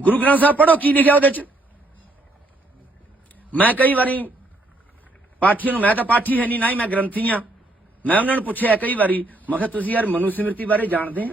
ਗੁਰੂ ਗ੍ਰੰਥ ਸਾਹਿਬ ਪੜੋ ਕੀ ਲਿਖਿਆ ਉਹਦੇ ਚ? ਮੈਂ ਕਈ ਵਾਰੀ ਪਾਠੀ ਨੂੰ, ਮੈਂ ਤਾਂ ਪਾਠੀ ਹੈ ਨਹੀਂ ਨਾ ਹੀ ਮੈਂ ਗ੍ਰੰਥੀ ਆ ਮੈਂ ਉਹਨਾਂ ਨੂੰ ਪੁੱਛਿਆ ਕਈ ਵਾਰੀ, ਮੈਂ ਕਿਹਾ, ਤੁਸੀਂ ਯਾਰ ਮਨੂ ਸਿਮਰਤੀ ਬਾਰੇ ਜਾਣਦੇ ਆ?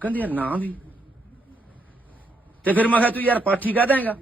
ਕਹਿੰਦੇ, ਯਾਰ ਨਾ ਵੀ। ਤੇ ਫਿਰ ਮੈਂ ਕਿਹਾ, ਤੂੰ ਯਾਰ ਪਾਠੀ ਕਾ ਦੇਂਗਾ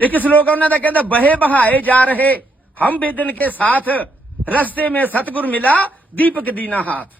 ਇੱਕ ਸ਼ਲੋਕ ਉਹਨਾਂ ਦਾ ਕਹਿੰਦਾ, ਬਹੇ ਬਹਾਏ ਜਾ ਰਹੇ, ਹਮ ਬੇਦਨ ਕੇ ਸਾਥ, ਰਸਤੇ ਮੇ ਸਤਗੁਰ ਮਿਲਾ, ਦੀਪਕ ਦੀਨਾ ਹਾਥ।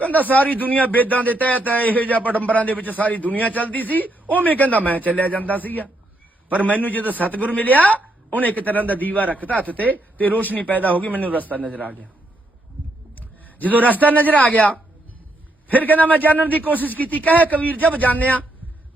ਕਹਿੰਦਾ ਸਾਰੀ ਦੁਨੀਆ ਬੇਦਾਂ ਦੇ ਤਹਿਤ ਇਹੋ ਜਿਹਾ ਪਟੰਬਰਾਂ ਦੇ ਵਿੱਚ ਸਾਰੀ ਦੁਨੀਆ ਚੱਲਦੀ ਸੀ, ਉਵੇਂ ਕਹਿੰਦਾ ਮੈਂ ਚੱਲਿਆ ਜਾਂਦਾ ਸੀਗਾ। ਪਰ ਮੈਨੂੰ ਜਦੋਂ ਸਤਿਗੁਰ ਮਿਲਿਆ, ਉਹਨੇ ਇੱਕ ਤਰ੍ਹਾਂ ਦਾ ਦੀਵਾ ਰੱਖਤਾ ਹੱਥ ਤੇ ਤੇ ਰੋਸ਼ਨੀ ਪੈਦਾ ਹੋ ਗਈ, ਮੈਨੂੰ ਰਸਤਾ ਨਜ਼ਰ ਆ ਗਿਆ। ਜਦੋਂ ਰਸਤਾ ਨਜ਼ਰ ਆ ਗਿਆ, ਫਿਰ ਕਹਿੰਦਾ ਮੈਂ ਜਾਣਨ ਦੀ ਕੋਸ਼ਿਸ਼ ਕੀਤੀ, ਕਹੇ ਕਬੀਰ ਜਬ ਜਾਣਿਆ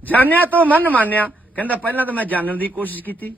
ਜਾਣਿਆ ਤਾਂ ਮਨ ਮਾਨਿਆ ਕਹਿੰਦਾ ਪਹਿਲਾਂ ਤਾਂ ਮੈਂ ਜਾਣਨ ਦੀ ਕੋਸ਼ਿਸ਼ ਕੀਤੀ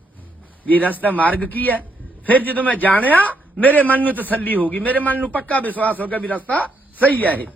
ਵੀ ਰਸਤਾ ਮਾਰਗ ਕੀ ਹੈ। ਫਿਰ ਜਦੋਂ ਮੈਂ ਜਾਣਿਆ, ਮੇਰੇ ਮਨ ਨੂੰ ਤਸੱਲੀ ਹੋ ਗਈ, ਮੇਰੇ ਮਨ ਨੂੰ ਪੱਕਾ ਵਿਸ਼ਵਾਸ ਹੋ ਗਿਆ ਵੀ ਰਸਤਾ ਸਹੀ ਹੈ ਇਹ।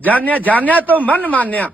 ਜਾਣਿਆ ਜਾਣਿਆ ਤੋਂ ਮਨ ਮਾਨਿਆ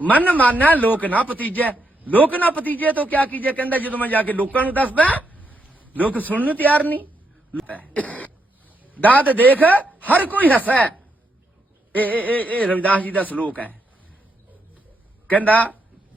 ਮਨ ਮਾਨਿਆ ਲੋਕ ਨਾ ਪਤੀਜੈ ਲੋਕ ਨਾ ਪਤੀਜੇ ਤੋਂ ਕਿਆ ਕੀਜੇ ਕਹਿੰਦਾ, ਜਦੋਂ ਮੈਂ ਜਾ ਕੇ ਲੋਕਾਂ ਨੂੰ ਦੱਸਦਾ, ਲੋਕ ਸੁਣਨ ਨੂੰ ਤਿਆਰ ਨਹੀਂ। ਦਾਦ ਦੇਖ, ਹਰ ਕੋਈ ਹੱਸੈ। ਇਹ ਇਹ ਇਹ- ਰਵਿਦਾਸ ਜੀ ਦਾ ਸ਼ਲੋਕ ਹੈ। ਕਹਿੰਦਾ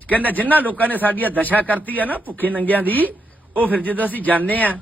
ਕਹਿੰਦਾ ਜਿਨ੍ਹਾਂ ਲੋਕਾਂ ਨੇ ਸਾਡੀਆਂ ਦਸ਼ਾ ਕਰਤੀ ਹੈ ਨਾ, ਭੁੱਖੇ ਨੰਗਿਆਂ ਦੀ, ਉਹ ਫਿਰ ਜਦੋਂ ਅਸੀਂ ਜਾਣਦੇ ਆ,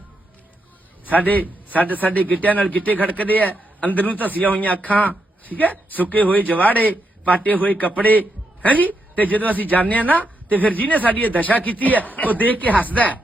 ਸਾਡੇ ਸਾਡੇ ਸਾਡੇ ਗਿੱਟਿਆਂ ਨਾਲ ਗਿੱਟੇ ਖੜਕਦੇ ਆ ਅੰਦਰ ਨੂੰ ਧਸੀਆਂ ਹੋਈਆਂ ਅੱਖਾਂ, ਠੀਕ ਹੈ? ਸੁੱਕੇ ਹੋਏ ਜਵਾੜੇ, ਪਾਟੇ ਹੋਏ ਕੱਪੜੇ, ਹੈ ਜੀ? ਤੇ ਜਦੋਂ ਅਸੀਂ ਜਾਣਦੇ ਆ ਨਾ, ਤੇ ਫਿਰ ਜਿਹਨੇ ਸਾਡੀ ਇਹ ਦਸ਼ਾ ਕੀਤੀ ਹੈ, ਉਹ ਦੇਖ ਕੇ ਹੱਸਦਾ ਹੈ।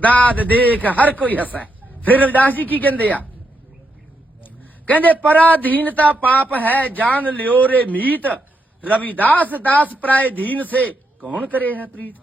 ਦਾਦ ਦੇਖ, ਹਰ ਕੋਈ ਹੱਸਦਾ ਫਿਰ ਰਵਿਦਾਸ ਜੀ ਕੀ ਕਹਿੰਦੇ ਆ? ਕਹਿੰਦੇ, ਪਰਾਧੀਨਤਾ ਪਾਪ ਹੈ, ਜਾਨ ਲਿਓ ਰੇ ਮੀਤ। ਰਵਿਦਾਸ ਦਾਸ ਪ੍ਰਾਇ ਧੀਨ ਸੇ। ਕੌਣ ਕਰੇ ਹੈ ਪ੍ਰੀਤ?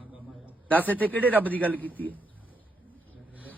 ਦੱਸ ਇੱਥੇ ਕਿਹੜੇ ਰੱਬ ਦੀ ਗੱਲ ਕੀਤੀ ਹੈ?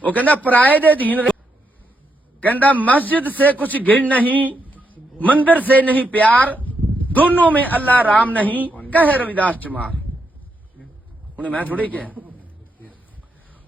ਉਹ ਕਹਿੰਦਾ, ਪਰਾਏ ਦੇ ਅਧੀਨ ਕਹਿੰਦਾ, ਮਸਜਿਦ ਸੇ ਕੁਛ ਗਿਣ ਨਹੀਂ, ਮੰਦਰ ਸੇ ਨਹੀਂ ਪਿਆਰ, ਦੋਨੋਂ ਮੇ ਅੱਲਾ ਰਾਮ ਨਹੀਂ, ਕਹੇ ਰਵਿਦਾਸ ਚਮਾਰ। ਉਹਨੇ ਮੈਂ ਥੋੜੀ ਕਿਹਾ।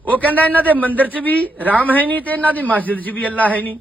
ਉਹ ਕਹਿੰਦਾ, ਇਹਨਾਂ ਦੇ ਮੰਦਰ 'ਚ ਵੀ ਰਾਮ ਹੈ ਨਹੀਂ ਤੇ ਇਹਨਾਂ ਦੀ ਮਸਜਿਦ 'ਚ ਵੀ ਅੱਲਾ ਹੈ ਨਹੀਂ।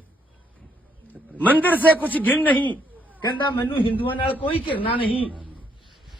ਮੰਦਰ ਸੇ ਕੁਛ ਗਿਣ ਨਹੀਂ। ਕਹਿੰਦਾ, ਮੈਨੂੰ ਹਿੰਦੂਆਂ ਨਾਲ ਕੋਈ ਘਿਰਨਾ ਨਹੀਂ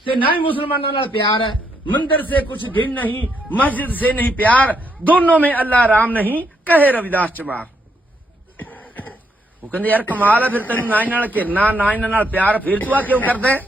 ਤੇ ਨਾ ਹੀ ਮੁਸਲਮਾਨਾਂ ਨਾਲ ਪਿਆਰ ਹੈ। ਮੰਦਰ ਸੇ ਕੁਛ ਗਿਣ ਨਹੀਂ, ਮਸਜਿਦ ਸੇ ਨਹੀਂ ਪਿਆਰ, ਦੋਨੋਂ ਮੇ ਅੱਲਾ ਰਾਮ ਨਹੀਂ, ਕਹੇ ਰਵਿਦਾਸ ਚਮਾਰ। ਉਹ ਕਹਿੰਦੇ, ਯਾਰ, ਕਮਾਲ ਹੈ ਫਿਰ ਤੈਨੂੰ ਨਾ ਇਹਨਾਂ ਨਾਲ ਘਿਰਨਾ, ਨਾ ਇਹਨਾਂ ਨਾਲ ਪਿਆਰ, ਫਿਰ ਤੂੰ ਆ ਕਿਉਂ ਕਰਦਾ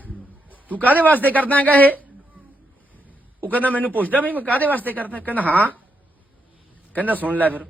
ਤੂੰ ਕਾਹਦੇ ਵਾਸਤੇ ਕਰਦਾ ਹੈਗਾ ਇਹ? ਉਹ ਕਹਿੰਦਾ, ਮੈਨੂੰ ਪੁੱਛਦਾ ਵੀ ਮੈਂ ਕਾਹਦੇ ਵਾਸਤੇ ਕਰਦਾ? ਕਹਿੰਦਾ, ਹਾਂ। ਕਹਿੰਦਾ, ਸੁਣ ਲੈ ਫਿਰ।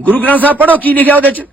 ਗੁਰੂ ਗ੍ਰੰਥ ਸਾਹਿਬ ਪੜੋ ਕੀ ਲਿਖਿਆ ਉਹਦੇ ਚ?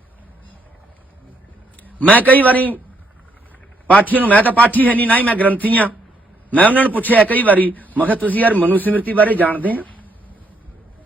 ਮੈਂ ਕਈ ਵਾਰੀ ਪਾਠੀ ਨੂੰ, ਮੈਂ ਤਾਂ ਪਾਠੀ ਹੈ ਨਹੀਂ, ਨਾ ਹੀ ਮੈਂ ਗ੍ਰੰਥੀ ਆ ਮੈਂ ਉਹਨਾਂ ਨੂੰ ਪੁੱਛਿਆ ਕਈ ਵਾਰੀ, ਮੈਂ ਕਿਹਾ, ਤੁਸੀਂ ਯਾਰ ਮਨੂ ਬਾਰੇ ਜਾਣਦੇ ਆ?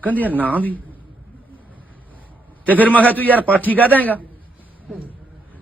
ਕਹਿੰਦੇ, ਯਾਰ, ਨਾ ਵੀ। ਤੇ ਫਿਰ ਮੈਂ ਕਿਹਾ, ਤੂੰ ਯਾਰ ਪਾਠੀ ਕਾ ਦੇਂਗਾ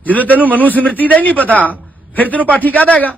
ਜਦੋਂ ਤੈਨੂੰ ਮਨੂ ਦਾ ਹੀ ਨਹੀਂ ਪਤਾ, ਫਿਰ ਤੈਨੂੰ ਪਾਠੀ ਕਾ ਦੇਗਾ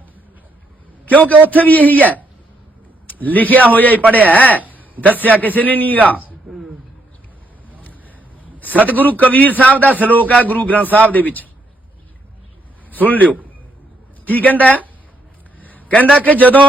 ਕਿਉਂਕਿ ਉੱਥੇ ਵੀ ਇਹੀ ਹੈ। ਲਿਖਿਆ ਹੋਇਆ ਹੀ ਪੜਿਆ ਹੈ, ਦੱਸਿਆ ਕਿਸੇ ਨੇ ਨਹੀਂਗਾ ਸਤਿਗੁਰੂ ਕਬੀਰ ਸਾਹਿਬ ਦਾ ਸ਼ਲੋਕ ਹੈ ਗੁਰੂ ਗ੍ਰੰਥ ਸਾਹਿਬ ਦੇ ਵਿੱਚ। ਸੁਣ ਲਿਓ। ਕੀ ਕਹਿੰਦਾ ਹੈ? ਕਹਿੰਦਾ ਕਿ ਜਦੋਂ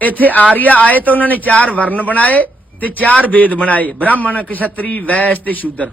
ਇੱਥੇ ਆਰੀਆ ਆਏ ਤਾਂ ਉਹਨਾਂ ਨੇ ਚਾਰ ਵਰਨ ਬਣਾਏ ਤੇ ਚਾਰ ਵੇਦ ਬਣਾਏ, ਬ੍ਰਾਹਮਣ, ਕਸ਼ਤਰੀ, ਵੈਸ਼ ਤੇ ਸ਼ੂਦਰ।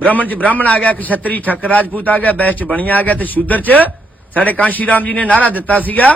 ਬ੍ਰਾਹਮਣ ਚ ਬ੍ਰਾਹਮਣ ਆ ਗਿਆ, ਕਸ਼ਤਰੀ ਠੱਕ ਰਾਜਪੂਤ ਆ ਗਿਆ, ਵੈਸ਼ ਚ ਬਣੀਆ ਆ ਗਿਆ ਤੇ ਸ਼ੂਦਰ ਚ ਸਾਡੇ ਕਾਂਸ਼ੀ ਰਾਮ ਜੀ ਨੇ ਨਾਰਾ ਦਿੱਤਾ ਸੀਗਾ,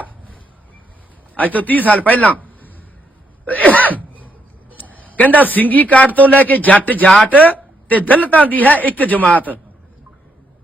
ਅੱਜ ਤੋਂ 30 ਸਾਲ ਪਹਿਲਾਂ। ਕਹਿੰਦਾ ਸਿੰਗੀ ਕਾਟ ਤੋਂ ਲੈ ਕੇ ਜੱਟ ਜਾਟ ਤੇ ਦਲਤਾਂ ਦੀ ਹੈ ਇੱਕ ਜਮਾਤ।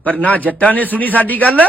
ਪਰ ਨਾ ਜੱਟਾਂ ਨੇ ਸੁਣੀ ਸਾਡੀ ਗੱਲ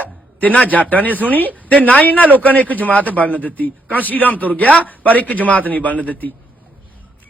ਤੇ ਨਾ ਜਾਟਾਂ ਨੇ ਸੁਣੀ ਤੇ ਨਾ ਹੀ ਇਹਨਾਂ ਲੋਕਾਂ ਨੇ ਇੱਕ ਜਮਾਤ ਬਣ ਦਿੱਤੀ। ਕਾਂਸ਼ੀ ਰਾਮ ਤੁਰ ਗਿਆ, ਪਰ ਇੱਕ ਜਮਾਤ ਨਹੀਂ ਬਣ ਦਿੱਤੀ।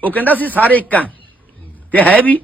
ਉਹ ਕਹਿੰਦਾ ਸੀ, ਸਾਰੇ ਇੱਕ ਤੇ ਹੈ ਵੀ,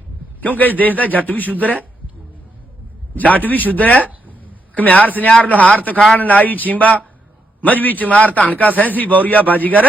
ਕਿਉਂਕਿ ਇਸ ਦੇਸ਼ ਦਾ ਜੱਟ ਵੀ ਸ਼ੁੱਧਰ ਹੈ। ਜੱਟ ਵੀ ਸ਼ੁੱਧਰ ਹੈ। ਘਮਿਆਰ, ਸੁਨਿਆਰ, ਲੋਹਾਰ, ਤਖਾਨ, ਨਾਈ, ਛਿੰਬਾ, ਮਜਵੀ, ਚਮਾਰ, ਧਾਨਕਾ, ਸੈਂਸੀ, ਬੌਰੀਆ, ਬਾਜੀਗਰ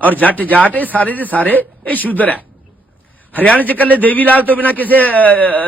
ਔਰ ਜੱਟ ਜਾਟ, ਇਹ ਸਾਰੇ ਦੇ ਸਾਰੇ ਇਹ ਸ਼ੁੱਧਰ ਹੈ। ਹਰਿਆਣਾ ਚ ਇਕੱਲੇ ਦੇਵੀ ਲਾਲ ਤੋਂ ਬਿਨਾ ਕਿਸੇ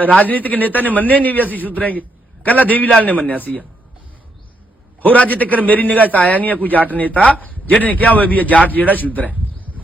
ਰਾਜਨੀਤਿਕ ਨੇਤਾ ਨੇ ਮੰਨੇ ਨਹੀਂ ਵੀ ਅਸੀਂ ਸ਼ੁੱਧ ਹੈਗੇ। ਕੱਲਾ ਦੇਵੀ ਲਾਲ ਨੇ ਮੰਨਿਆ ਸੀ ਹੋਰ ਅੱਜ ਤੱਕ ਮੇਰੀ ਨਿਗਾਹ ਚ ਆਇਆ ਨਹੀਂ ਹੈ ਕੋਈ ਜਾਟ ਨੇਤਾ, ਜਿਹੜੇ ਨੇ ਕਿਹਾ ਹੋਵੇ ਵੀ ਇਹ ਜਾਟ ਜਿਹੜਾ ਸ਼ੂਦਰ ਹੈ।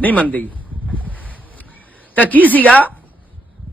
ਨਹੀਂ ਮੰਨਦੇ ਤਾਂ ਕੀ ਸੀਗਾ?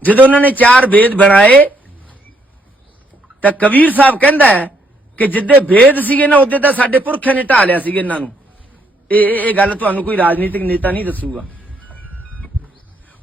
ਜਦੋਂ ਉਹਨਾਂ ਨੇ ਚਾਰ ਵੇਦ ਬਣਾਏ, ਤਾਂ ਕਬੀਰ ਸਾਹਿਬ ਕਹਿੰਦਾ ਹੈ ਕਿ ਜਿੱਦੇ ਵੇਦ ਸੀਗੇ ਨਾ, ਉਹਦੇ ਤਾਂ ਸਾਡੇ ਪੁਰਖਿਆਂ ਨੇ ਢਾ ਲਿਆ ਸੀਗੇ ਇਹਨਾਂ ਨੂੰ। ਇਹ ਇਹ ਇਹ ਗੱਲ ਤੁਹਾਨੂੰ ਕੋਈ ਰਾਜਨੀਤਿਕ ਨੇਤਾ ਨਹੀਂ ਦੱਸੂਗਾ।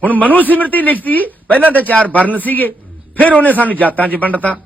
ਹੁਣ ਮਨੂ ਸਿਮਰਤੀ ਲਿਖਤੀ, ਪਹਿਲਾਂ ਤਾਂ ਚਾਰ ਵਰਨ ਸੀਗੇ, ਫਿਰ ਉਹਨੇ ਸਾਨੂੰ ਜਾਤਾਂ 'ਚ ਵੰਡਤਾ।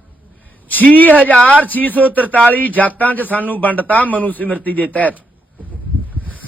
6643 ਜਾਤਾਂ 'ਚ ਸਾਨੂੰ ਵੰਡਤਾ ਮਨੂ ਸਿਮਰਤੀ ਦੇ ਤਹਿਤ।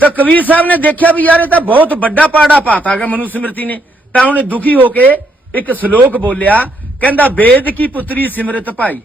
ਤਾਂ ਕਬੀਰ ਸਾਹਿਬ ਨੇ ਦੇਖਿਆ ਵੀ ਯਾਰ ਇਹ ਤਾਂ ਬਹੁਤ ਵੱਡਾ ਪਾੜਾ ਪਾਤਾਗਾ ਮਨੂ ਸਿਮਰਤੀ ਨੇ। ਤਾਂ ਉਹਨੇ ਦੁਖੀ ਹੋ ਕੇ ਇੱਕ ਸ਼ਲੋਕ ਬੋਲਿਆ, ਕਹਿੰਦਾ ਵੇਦ ਕੀ ਪੁੱਤਰੀ ਸਿਮਰਤ ਭਾਈ?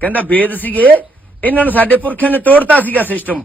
ਕਹਿੰਦਾ ਵੇਦ ਸੀਗੇ, ਇਹਨਾਂ ਨੂੰ ਸਾਡੇ ਪੁਰਖਿਆਂ ਨੇ ਤੋੜਤਾ ਸੀਗਾ ਸਿਸਟਮ।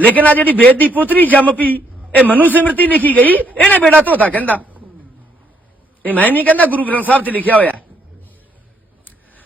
ਲੇਕਿਨ ਆ ਜਿਹੜੀ ਵੇਦ ਦੀ ਪੁੱਤਰੀ ਜੰਮ ਪਈ, ਇਹ ਮਨੂ ਸਿਮਰਤੀ ਲਿਖੀ ਗਈ, ਇਹਨੇ ਬੇੜਾ ਧੋਤਾ ਕਹਿੰਦਾ। ਇਹ ਮੈਂ ਨਹੀਂ ਕਹਿੰਦਾ ਗੁਰੂ ਗ੍ਰੰਥ ਸਾਹਿਬ 'ਚ ਲਿਖਿਆ ਹੋਇਆ।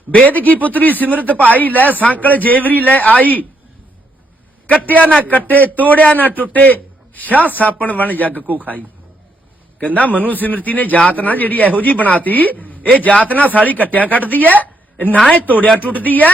ਵੇਦ ਕੀ ਪੁੱਤਰੀ ਸਿਮਰਤ ਭਾਈ ਲੈ ਸਾਂਕਲ ਜੇਵਰੀ ਲੈ ਆਈ। ਕੱਟਿਆ ਨਾ ਕੱਟੇ, ਤੋੜਿਆ ਨਾ ਟੁੱਟੇ, ਸ਼ਾਹ ਸਾਪਣ ਵਣ ਜੱਗ ਕੋ ਖਾਈ। ਕਹਿੰਦਾ, ਮਨੂ ਸਿਮਰਤੀ ਨੇ ਜਾਤ ਨਾ ਜਿਹੜੀ ਇਹੋ ਜੀ ਬਣਾਤੀ, ਇਹ ਜਾਤ ਨਾ ਸਾਲੀ ਕੱਟਿਆ ਕੱਟਦੀ ਐ, ਨਾ ਇਹ ਤੋੜਿਆ ਟੁੱਟਦੀ ਐ,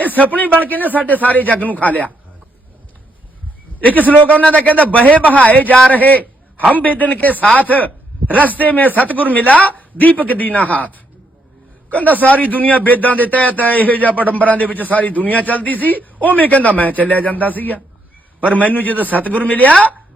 ਇਹ ਸਪਣੀ ਬਣ ਕੇ ਨੇ ਸਾਡੇ ਸਾਰੇ ਜੱਗ ਨੂੰ ਖਾ ਲਿਆ। ਇੱਕ ਸ਼ਲੋਕ ਉਹਨਾਂ ਦਾ ਕਹਿੰਦਾ, ਬਹੇ ਬਹਾਏ ਜਾ ਰਹੇ, ਹਮ ਬੇਦਨ ਕੇ ਸਾਥ, ਰਸਤੇ ਮੇਂ ਸਤਗੁਰ ਮਿਲਾ, ਦੀਪਕ ਦੀਨਾ ਹਾਥ। ਕਹਿੰਦਾ ਸਾਰੀ ਦੁਨੀਆ ਬੇਦਾਂ ਦੇ ਤਹਿਤ ਇਹੋ ਜਿਹਾ ਪਟੰਬਰਾਂ ਦੇ ਵਿੱਚ ਸਾਰੀ ਦੁਨੀਆ ਚੱਲਦੀ ਸੀ, ਉਵੇਂ ਕਹਿੰਦਾ ਮੈਂ ਚੱਲਿਆ ਜਾਂਦਾ ਸੀਗਾ ਪਰ ਮੈਨੂੰ ਜਦੋਂ ਸਤਿਗੁਰ ਮਿਲਿਆ,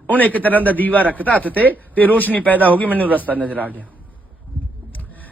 ਉਹਨੇ ਇੱਕ ਤਰ੍ਹਾਂ ਦਾ ਦੀਵਾ ਰੱਖਤਾ ਹੱਥ ਤੇ ਤੇ ਰੋਸ਼ਨੀ ਪੈਦਾ ਹੋ ਗਈ, ਮੈਨੂੰ ਰਸਤਾ ਨਜ਼ਰ ਆ ਗਿਆ।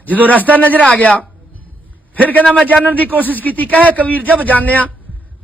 ਜਦੋਂ ਰਸਤਾ ਨਜ਼ਰ ਆ ਗਿਆ, ਫਿਰ ਕਹਿੰਦਾ ਮੈਂ ਜਾਣਨ ਦੀ ਕੋਸ਼ਿਸ਼ ਕੀਤੀ, ਕਹੇ ਕਬੀਰ ਜਬ ਜਾਣਿਆ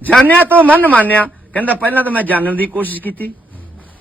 ਜਾਣਿਆ ਤੋਂ ਮਨ ਮਾਨਿਆ ਕਹਿੰਦਾ ਪਹਿਲਾਂ ਤਾਂ ਮੈਂ ਜਾਣਨ ਦੀ ਕੋਸ਼ਿਸ਼ ਕੀਤੀ,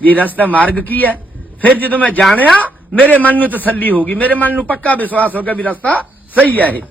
ਵੀ ਰਸਤਾ ਮਾਰਗ ਕੀ ਹੈ? ਫਿਰ ਜਦੋਂ ਮੈਂ ਜਾਣਿਆ, ਮੇਰੇ ਮਨ ਨੂੰ ਤਸੱਲੀ ਹੋ ਗਈ, ਮੇਰੇ ਮਨ ਨੂੰ ਪੱਕਾ ਵਿਸ਼ਵਾਸ ਹੋ ਗਿਆ ਵੀ ਰਸਤਾ ਸਹੀ ਹੈ ਇਹ।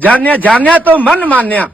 ਜਾਣਿਆ ਜਾਣਿਆ ਤੋਂ ਮਨ ਮਾਨਿਆ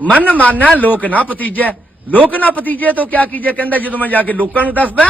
ਮਨ ਮਾਨਿਆ ਲੋਕ ਨਾ ਪਤੀਜੈ ਲੋਕ ਨਾ ਪਤੀਜੇ ਤੋਂ ਕਿਆ ਕੀਜੇ? ਕਹਿੰਦਾ ਜਦੋਂ ਮੈਂ ਜਾ ਕੇ ਲੋਕਾਂ ਨੂੰ ਦੱਸਦਾ,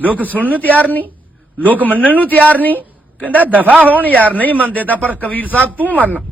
ਲੋਕ ਸੁਣਨ ਨੂੰ ਤਿਆਰ ਨਹੀਂ। ਲੋਕ ਮੰਨਣ ਨੂੰ ਤਿਆਰ ਨਹੀਂ। ਕਹਿੰਦਾ ਦਫਾ ਹੋਣ ਯਾਰ, ਨਹੀਂ ਮੰਨਦੇ ਤਾਂ ਪਰ ਕਬੀਰ ਸਾਹਿਬ ਤੂੰ ਮੰਨ।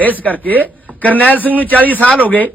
ਇਸ ਕਰਕੇ ਕਰਨੈਲ ਸਿੰਘ ਨੂੰ 40 ਸਾਲ ਹੋ ਗਏ।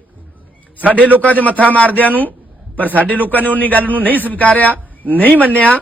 ਸਾਡੇ ਲੋਕਾਂ 'ਚ ਮੱਥਾ ਮਾਰਦਿਆਂ ਨੂੰ, ਪਰ ਸਾਡੇ ਲੋਕਾਂ ਨੇ ਉਨੀ ਗੱਲ ਨੂੰ ਨਹੀਂ ਸਵੀਕਾਰਿਆ, ਨਹੀਂ ਮੰਨਿਆ।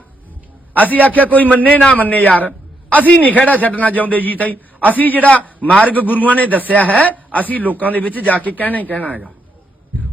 ਅਸੀਂ ਆਖਿਆ, ਕੋਈ ਮੰਨੇ ਨਾ ਮੰਨੇ ਯਾਰ। ਅਸੀਂ ਨਹੀਂ ਖੜਾ ਛੱਡਣਾ ਚਾਹੁੰਦੇ ਜੀ ਤਾਈ। ਅਸੀਂ ਜਿਹੜਾ ਮਾਰਗ ਗੁਰੂਆਂ ਨੇ ਦੱਸਿਆ ਹੈ ਅਸੀਂ ਲੋਕਾਂ ਦੇ ਵਿੱਚ ਜਾ ਕੇ ਕਹਿਣਾ ਹੀ ਕਹਿਣਾ ਹੈਗਾ।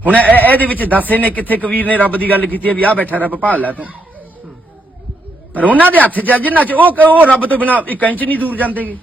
ਹੁਣ ਇਹ- ਇਹਦੇ ਵਿੱਚ ਦੱਸੇ ਨੇ ਕਿੱਥੇ ਕਬੀਰ ਨੇ ਰੱਬ ਦੀ ਗੱਲ ਕੀਤੀ ਹੈ ਵੀ ਆ ਬੈਠਾ ਰੱਬ ਭਾਲ ਲੈ ਤੂੰ। ਪਰ ਉਹਨਾਂ ਦੇ ਹੱਥ 'ਚ ਆ, 'ਚ ਉਹ ਉਹ ਰੱਬ ਤੋਂ ਬਿਨਾ ਇੱਕ ਇੰਚ ਨਹੀਂ ਦੂਰ ਜਾਂਦੇਗੇ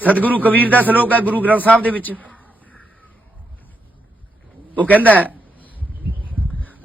ਸਤਿਗੁਰੂ ਕਬੀਰ ਦਾ ਸ਼ਲੋਕ ਹੈ ਗੁਰੂ ਗ੍ਰੰਥ ਸਾਹਿਬ ਦੇ ਵਿੱਚ। ਉਹ ਕਹਿੰਦਾ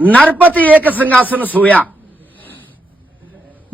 ਨਰਪਤੀ ਇੱਕ ਸਿੰਘਾਸਨ ਸੋਇਆ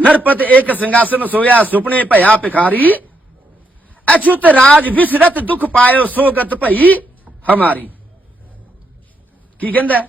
ਨਰਪਤ ਇੱਕ ਸਿੰਘਾਸਨ ਸੋਇਆ ਸੁਪਨੇ ਭਇਆ ਭਿਖਾਰੀ। ਅਛੁਤ ਰਾਜ ਵਿਸਰਤ ਦੁਖ ਪਾਇਓ ਸੋਗਤ ਭਈ ਹਮਾਰੀ। ਕੀ ਕਹਿੰਦਾ?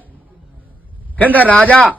ਕਹਿੰਦਾ, ਰਾਜਾ,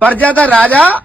ਪਰਜਾ ਦਾ ਰਾਜਾ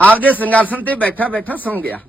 ਆਪਦੇ ਸਿੰਘਾਸਨ ਤੇ ਬੈਠਾ ਬੈਠਾ ਸੌਂ ਗਿਆ।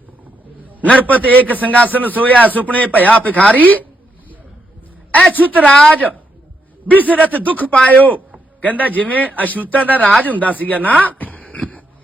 ਨਰਪਤ ਇੱਕ ਸਿੰਘਾਸਨ ਸੋਇਆ ਸੁਪਨੇ ਭਇਆ ਭਿਖਾਰੀ। ਅਛੁਤ ਰਾਜ ਬਿਸਰਤ ਦੁੱਖ ਪਾਇਓ। ਕਹਿੰਦਾ, ਜਿਵੇਂ ਅਛੂਤਾਂ ਦਾ ਰਾਜ ਹੁੰਦਾ ਸੀਗਾ ਨਾ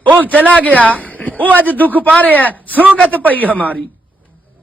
ਉਹ ਚਲਾ ਗਿਆ। ਉਹ ਅੱਜ ਦੁੱਖ ਪਾ ਰਿਹਾ ਸੋਗਤ ਪਈ ਹਮਾਰੀ।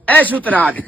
ਐਸ਼ੁਤਰਾਜ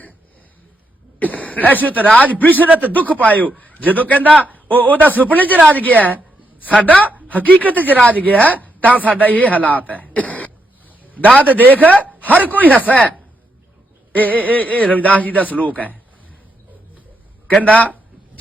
ਐਸ਼ੁਤਰਾਜ ਬਿਸ਼ਰਤ ਦੁੱਖ ਪਾਇਓ। ਜਦੋਂ ਕਹਿੰਦਾ, ਉਹ ਉਹਦਾ ਸੁਪਨੇ 'ਚ ਰਾਜ ਗਿਆ ਸਾਡਾ ਹਕੀਕਤ 'ਚ ਰਾਜ ਗਿਆ ਤਾਂ ਸਾਡਾ ਇਹ ਹਾਲਾਤ ਹੈ। ਦਾਦ ਦੇਖ, ਹਰ ਕੋਈ ਹੱਸੈ ਇਹ ਇਹ ਇਹ- ਇਹ ਰਵਿਦਾਸ ਜੀ ਦਾ ਸ਼ਲੋਕ ਹੈ। ਕਹਿੰਦਾ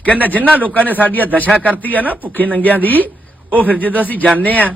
ਕਹਿੰਦਾ ਜਿਨ੍ਹਾਂ ਲੋਕਾਂ ਨੇ ਸਾਡੀਆਂ ਦਸ਼ਾ ਕਰਤੀ ਹੈ ਨਾ, ਭੁੱਖੇ ਨੰਗਿਆਂ ਦੀ, ਉਹ ਫਿਰ ਜਦੋਂ ਅਸੀਂ ਜਾਣਦੇ ਆ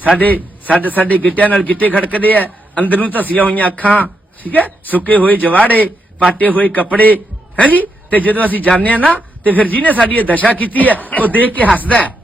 ਸਾਡੇ ਸਾਡੇ ਸਾਡੇ ਗਿੱਟਿਆਂ ਨਾਲ ਗਿੱਟੇ ਖੜਕਦੇ ਆ। ਅੰਦਰ ਨੂੰ ਧਸੀਆਂ ਹੋਈਆਂ ਅੱਖਾਂ, ਠੀਕ ਹੈ? ਸੁੱਕੇ ਹੋਏ ਜਵਾੜੇ, ਪਾਟੇ ਹੋਏ ਕੱਪੜੇ, ਹੈ ਜੀ? ਤੇ ਜਦੋਂ ਅਸੀਂ ਜਾਣਦੇ ਆ ਨਾ, ਤੇ ਫਿਰ ਜਿਹਨੇ ਸਾਡੀ ਇਹ ਦਸ਼ਾ ਕੀਤੀ ਹੈ, ਉਹ ਦੇਖ ਕੇ ਹੱਸਦਾ ਹੈ।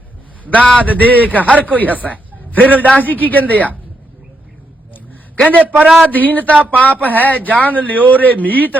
ਦਾਦ ਦੇਖ, ਹਰ ਕੋਈ ਹੱਸਦਾ ਫਿਰ ਰਵਿਦਾਸ ਜੀ ਕੀ ਕਹਿੰਦੇ ਆ? ਕਹਿੰਦੇ, ਪਰਾਧੀਨਤਾ ਪਾਪ ਹੈ, ਜਾਨ ਲਿਓ ਰੇ ਮੀਤ।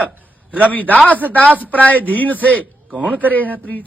ਰਵਿਦਾਸ ਦਾਸ ਪ੍ਰਾਇਧੀਨ ਸੇ। ਕੌਣ ਕਰੇ ਹੈ ਪ੍ਰੀਤ?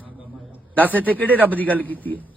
ਦੱਸ ਇੱਥੇ ਕਿਹੜੇ ਰੱਬ ਦੀ ਗੱਲ ਕੀਤੀ ਹੈ?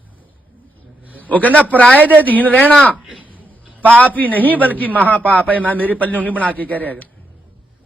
ਉਹ ਕਹਿੰਦਾ, ਪਰਾਏ ਦੇ ਅਧੀਨ ਰਹਿਣਾ ਪਾਪ ਹੀ ਨਹੀਂ, ਬਲਕਿ ਮਹਾ ਪਾਪ ਹੈ। ਮੈਂ ਮੇਰੇ ਪੱਲਿਓਂ ਨਹੀਂ ਬਣਾ ਕੇ ਕਹਿ ਰਿਹਾ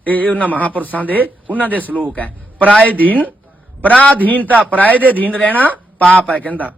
ਇਹ ਉਹਨਾਂ ਮਹਾਪੁਰਸ਼ਾਂ ਦੇ, ਉਹਨਾਂ ਦੇ ਸ਼ਲੋਕ ਹੈ। ਪਰਾਏ ਦੀਨ ਪਰਾਧੀਨਤਾ, ਪਰਾਏ ਦੇ ਅਧੀਨ ਰਹਿਣਾ ਪਾਪ ਹੈ ਕਹਿੰਦਾ।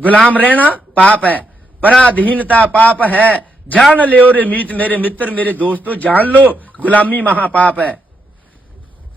ਗੁਲਾਮ ਰਹਿਣਾ ਪਾਪ ਹੈ। ਪਰਾਧੀਨਤਾ ਪਾਪ ਹੈ। ਜਾਣ ਲਿਓ ਰੇ ਮੀਤ ਮੇਰੇ ਮਿੱਤਰ, ਮੇਰੇ ਦੋਸਤੋ, ਜਾਣ ਲੋ ਗੁਲਾਮੀ ਮਹਾ ਪਾਪ ਹੈ।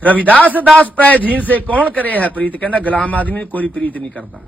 ਰਵਿਦਾਸ ਦਾਸ ਪ੍ਰਾਇਧੀਨ ਸੇ ਕੌਣ ਕਰੇ ਹੈ ਪ੍ਰੀਤ? ਕਹਿੰਦਾ, ਗੁਲਾਮ ਆਦਮੀ ਨੂੰ ਕੋਈ ਪ੍ਰੀਤ ਨਹੀਂ ਕਰਦਾ।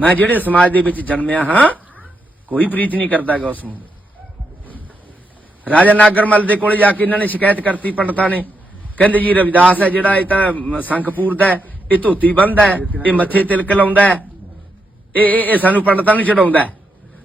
ਮੈਂ ਜਿਹੜੇ ਸਮਾਜ ਦੇ ਵਿੱਚ ਜਨਮਿਆ ਹਾਂ ਕੋਈ ਪ੍ਰੀਤ ਨਹੀਂ ਕਰਦਾਗਾ ਉਸ ਨੂੰ। ਰਾਜਾ ਨਾਗਰਮਲ ਦੇ ਕੋਲੇ ਜਾ ਕੇ ਇਹਨਾਂ ਨੇ ਸ਼ਿਕਾਇਤ ਕਰਤੀ ਪੰਡਤਾਂ ਨੇ। ਕਹਿੰਦੇ ਜੀ ਰਵਿਦਾਸ ਹੈ ਜਿਹੜਾ ਇਹ ਤਾਂ ਮ, ਸੰਖਪੂਰ ਦਾ ਹੈ ਇਹ ਧੋਤੀ ਬੰਨਦਾ ਹੈ ਇਹ ਮੱਥੇ ਤਿਲਕ ਲਾਉਂਦਾ ਹੈ। ਇਹ ਇਹ ਸਾਨੂੰ ਪੰਡਤਾਂ ਨੂੰ ਚੜਾਉਂਦਾ ਹੈ।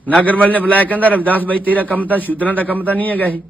ਨਾਗਰਮਲ ਨੇ ਬੁਲਾਇਆ ਕਹਿੰਦਾ ਰਵਿਦਾਸ ਬਾਈ ਤੇਰਾ ਕੰਮ ਤਾਂ ਸ਼ੂਦਰਾਂ ਦਾ ਕੰਮ ਤਾਂ ਨਹੀਂ ਹੈਗਾ ਇਹ।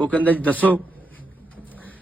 ਉਹ ਕਹਿੰਦਾ ਜੀ ਦੱਸੋ।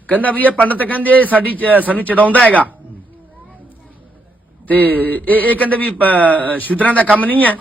ਕਹਿੰਦਾ ਵੀ ਇਹ ਪੰਡਤ ਕਹਿੰਦੇ ਇਹ ਸਾਡੀ ਸਾਨੂੰ ਚੜਾਉਂਦਾ ਹੈਗਾ। ਤੇ ਇਹ ਇਹ ਕਹਿੰਦੇ ਵੀ ਸ਼ੂਦਰਾਂ ਦਾ ਕੰਮ ਨਹੀਂ ਹੈ।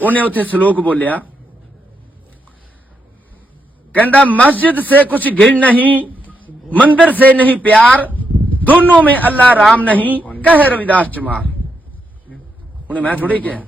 ਉਹਨੇ ਉੱਥੇ ਸ਼ਲੋਕ ਬੋਲਿਆ। ਕਹਿੰਦਾ, ਮਸਜਿਦ ਸੇ ਕੁਛ ਗਿਣ ਨਹੀਂ, ਮੰਦਰ ਸੇ ਨਹੀਂ ਪਿਆਰ, ਦੋਨੋਂ ਮੇਂ ਅੱਲਾ ਰਾਮ ਨਹੀਂ, ਕਹੇ ਰਵਿਦਾਸ ਚਮਾਰ। ਉਹਨੇ ਮੈਂ ਥੋੜੀ ਕਿਹਾ।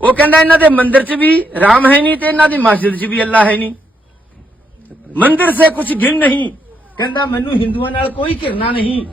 ਉਹ ਕਹਿੰਦਾ, ਇਹਨਾਂ ਦੇ ਮੰਦਰ 'ਚ ਵੀ ਰਾਮ ਹੈ ਨਹੀਂ ਤੇ ਇਹਨਾਂ ਦੀ ਮਸਜਿਦ 'ਚ ਵੀ ਅੱਲਾ ਹੈ ਨਹੀਂ। ਮੰਦਰ ਸੇ ਕੁਛ ਗਿਣ ਨਹੀਂ, ਕਹਿੰਦਾ, ਮੈਨੂੰ ਹਿੰਦੂਆਂ ਨਾਲ ਕੋਈ ਘਿਰਨਾ ਨਹੀਂ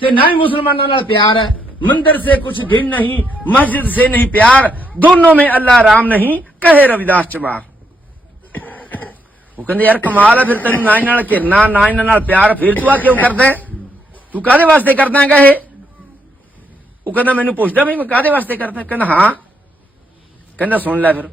ਤੇ ਨਾ ਹੀ ਮੁਸਲਮਾਨਾਂ ਨਾਲ ਪਿਆਰ ਹੈ। ਮੰਦਰ ਸੇ ਕੁਝ ਗਿਣ ਨਹੀਂ, ਮਸਜਿਦ ਸੇ ਨਹੀਂ ਪਿਆਰ। ਦੋਨੋਂ में ਅੱਲਾ ਰਾਮ ਨਹੀਂ, ਕਹੇ ਰਵਿਦਾਸ ਚਮਾਰ। ਉਹ ਕਹਿੰਦੇ, ਯਾਰ, ਕਮਾਲ ਹੈ ਫਿਰ ਤੈਨੂੰ ਨਾ ਇਹਨਾਂ ਨਾਲ ਘਿਰਨਾ, ਨਾ ਇਹਨਾਂ ਨਾਲ ਪਿਆਰ, ਫਿਰ ਤੂੰ ਆ ਕਿਉਂ ਕਰਦਾ ਤੂੰ ਕਾਹਦੇ ਵਾਸਤੇ ਕਰਦਾ ਹੈਗਾ ਇਹ? ਉਹ ਕਹਿੰਦਾ, ਮੈਨੂੰ ਪੁੱਛਦਾ ਵੀ ਮੈਂ ਕਾਹਦੇ ਵਾਸਤੇ ਕਰਦਾ? ਕਹਿੰਦਾ, ਹਾਂ। ਕਹਿੰਦਾ, ਸੁਣ ਲੈ ਫਿਰ।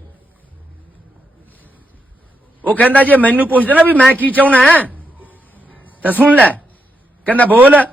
ਉਹ ਕਹਿੰਦਾ, ਜੇ ਮੈਨੂੰ ਪੁੱਛਦਾ ਨਾ ਵੀ ਮੈਂ ਕੀ ਚਾਹਣਾ ਤਾਂ ਸੁਣ ਲੈ। ਕਹਿੰਦਾ, ਬੋਲ।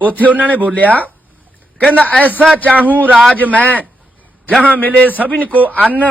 ਉੱਥੇ ਉਹਨਾਂ ਨੇ ਬੋਲਿਆ, ਕਹਿੰਦਾ, ਐਸਾ ਚਾਹੂੰ ਰਾਜ ਮੈਂ, ਜਹਾਂ ਮਿਲੇ ਸਭਿਨ ਕੋ ਅੰਨ,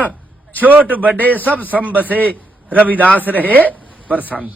ਛੋਟ ਵੱਡੇ ਸਭ ਸੰਬਸੇ, ਰਵਿਦਾਸ ਰਹੇ ਪ੍ਰਸੰਨ।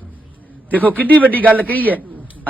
ਦੇਖੋ, ਕਿੱਡੀ ਵੱਡੀ ਗੱਲ ਕਹੀ ਹੈ।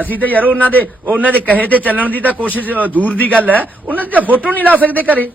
ਅਸੀਂ ਤਾਂ ਯਾਰ ਉਹਨਾਂ ਦੇ ਉਹਨਾਂ ਦੇ ਕਹੇ ਤੇ ਚੱਲਣ ਦੀ ਤਾਂ ਕੋਸ਼ਿਸ਼ ਦੂਰ ਦੀ ਗੱਲ ਹੈ। ਉਹਨਾਂ ਦੀ ਤਾਂ ਫੋਟੋ ਨਹੀਂ ਲਾ ਸਕਦੇ ਘਰੇ।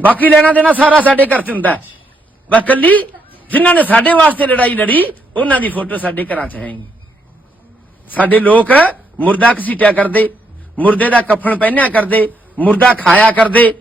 ਬਾਕੀ ਲੈਣਾ ਦੇਣਾ ਸਾਰਾ ਸਾਡੇ ਘਰ ਚ ਹੁੰਦਾ ਬਸ ਕੱਲੀ, ਜਿਨ੍ਹਾਂ ਨੇ ਸਾਡੇ ਵਾਸਤੇ ਲੜਾਈ ਲੜੀ, ਉਹਨਾਂ ਦੀ ਫੋਟੋ ਸਾਡੇ ਘਰਾਂ ਚ ਹੈਗੀ। ਸਾਡੇ ਲੋਕ ਮੁਰਦਾ ਘਸੀਟਿਆ ਕਰਦੇ, ਮੁਰਦੇ ਦਾ ਕਫਨ ਪਹਿਨਿਆ ਕਰਦੇ, ਮੁਰਦਾ ਖਾਇਆ ਕਰਦੇ।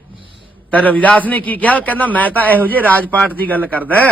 ਤਾਂ ਰਵਿਦਾਸ ਨੇ ਕੀ ਕਿਹਾ? ਕਹਿੰਦਾ, ਮੈਂ ਤਾਂ ਇਹੋ ਜਿਹੇ ਰਾਜਪਾਟ ਦੀ ਗੱਲ ਕਰਦਾ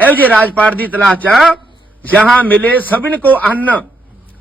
ਇਹੋ ਜਿਹੇ ਰਾਜਪਾਟ ਦੀ ਤਲਾਸ਼ ਚ ਜਹਾਂ ਮਿਲੇ ਸਭਨ ਕੋ ਅੰਨ,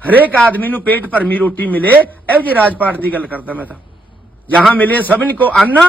ਹਰੇਕ ਆਦਮੀ ਨੂੰ ਪੇਟ ਭਰਮੀ ਰੋਟੀ ਮਿਲੇ, ਇਹੋ ਜਿਹੇ ਰਾਜਪਾਟ ਦੀ ਗੱਲ ਕਰਦਾ ਮੈਂ ਤਾਂ। ਜਹਾਂ ਮਿਲੇ ਸਭਨ ਕੋ ਅੰਨ,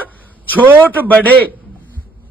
ਛੋਟ ਬੜੇ,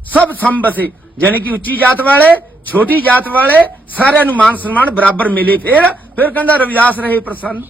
ਸਭ ਸੰਬਸੇ। ਜਾਨੀ ਕਿ ਉੱਚੀ ਜਾਤ ਵਾਲੇ, ਛੋਟੀ ਜਾਤ ਵਾਲੇ, ਸਾਰਿਆਂ ਨੂੰ ਮਾਨ ਸਨਮਾਨ ਬਰਾਬਰ ਮਿਲੇ ਫਿਰ। ਫਿਰ ਕਹਿੰਦਾ, ਰਵਿਦਾਸ ਰਹੇ ਪ੍ਰਸੰਨ।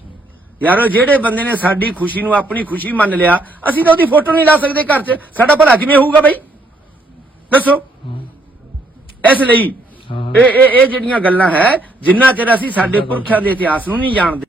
ਯਾਰੋ ਜਿਹੜੇ ਬੰਦੇ ਨੇ ਸਾਡੀ ਖੁਸ਼ੀ ਨੂੰ ਆਪਣੀ ਖੁਸ਼ੀ ਮੰਨ ਲਿਆ ਅਸੀਂ ਤਾਂ ਉਹਦੀ ਫੋਟੋ ਨਹੀਂ ਲਾ ਸਕਦੇ ਘਰ 'ਚ। ਸਾਡਾ ਭਲਾ ਕਿਵੇਂ ਹੋਊਗਾ ਬਈ? ਦੱਸੋ। ਇਸ ਲਈ ਇਹ ਇਹ ਜਿਹੜੀਆਂ ਗੱਲਾਂ ਹੈ ਜਿੰਨਾ ਚਿਰ ਅਸੀਂ ਸਾਡੇ ਪੁਰਖਿਆਂ ਦੇ ਇਤਿਹਾਸ ਨੂੰ ਨਹੀਂ ਜਾਣਦੇ